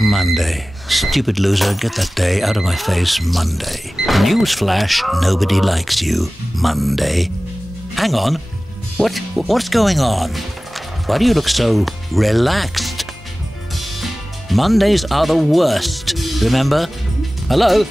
Monday. Stupid loser, get that day out of my face, Monday. Newsflash, nobody likes you, Monday. Hang on. What what's going on? Why do you look so relaxed? Mondays are the worst, remember? Hello?